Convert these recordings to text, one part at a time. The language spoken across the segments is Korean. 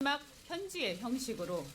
마지막 편지의 형식으로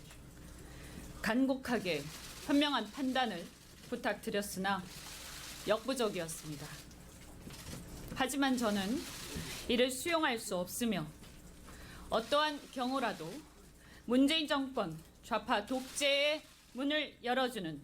간곡하게 현명한 판단을 부탁드렸으나 역부족이었습니다. 하지만 저는 이를 수용할 수 없으며 어떠한 경우라도 문재인 정권 좌파 독재의 문을 열어주는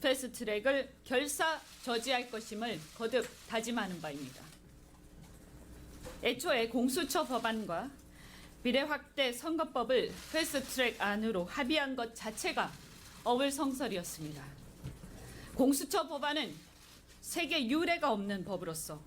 패스트 트랙을 결사 저지할 것임을 거듭 다짐하는 바입니다. 애초에 공수처 법안과 미래 확대 선거법을 패스트트랙 안으로 합의한 것 자체가 어불성설이었습니다. 공수처 법안은 세계 유례가 없는 법으로서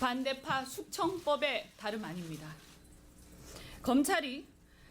반대파 숙청법의 다름 아닙니다. 검찰이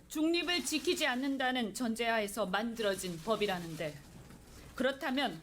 중립을 지키지 않는다는 전제하에서 만들어진 법이라는데 그렇다면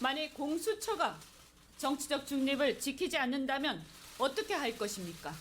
만약 공수처가 정치적 중립을 지키지 않는다면 어떻게 할 것입니까?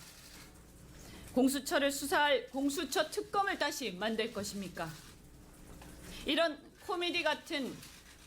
공수처를 수사할 공수처 특검을 다시 만들 것입니까? 이런 코미디 같은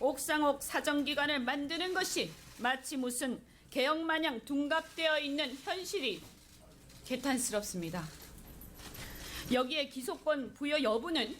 옥상옥 사정기관을 만드는 것이 마치 무슨 개혁 마냥 둔갑되어 있는 현실이 개탄스럽습니다. 여기에 기소권 부여 여부는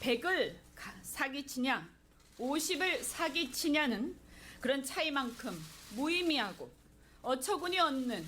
100을 사기치냐, 50을 사기치냐는 그런 차이만큼 무의미하고 어처구니 없는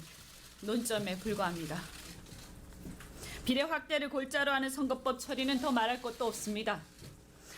논점에 불과합니다. 비례 확대를 골자로 하는 선거법 처리는 더 말할 것도 없습니다.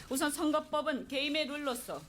우선 선거법은 개임의 룰로서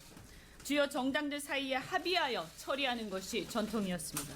주요 정당들 사이에 합의하여 처리하는 것이 전통이었습니다.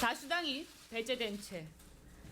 다수당이 배제된 채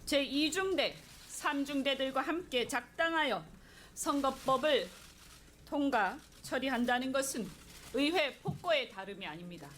제2중대, 3중대들과 함께 작당하여 선거법을 통과 처리한다는 것은 의회 폭거의 다름이 아닙니다.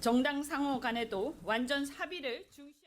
정당 상호 간에도 완전 합의를 중시하는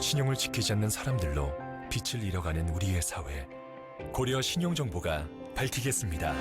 신용을 지키지 않는 사람들로 빛을 잃어가는 우리의 사회. 고려 신용정보가 밝히겠습니다.